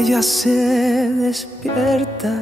ella se despierta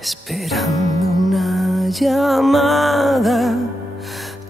esperando una llamada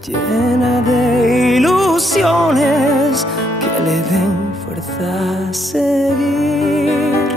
llena de ilusiones que le den fuerza a seguir.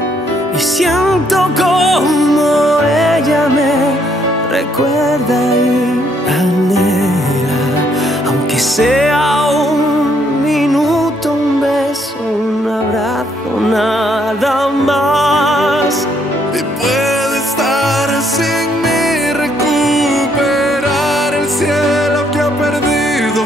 Y siento como ella me recuerda y anhela, aunque sea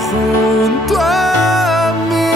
junto a mí.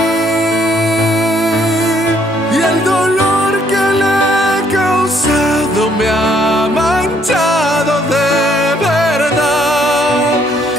Y el dolor que le he causado me ha manchado de verdad.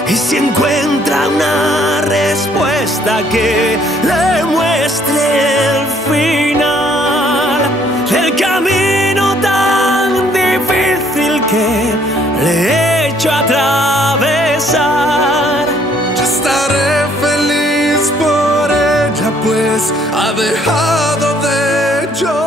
Y si encuentra una respuesta que le muestre el final del camino pues ha dejado de llorar.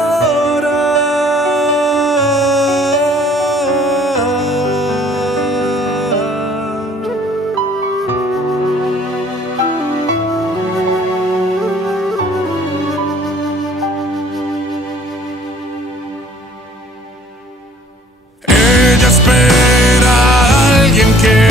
Ella espera a alguien que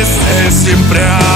esté siempre a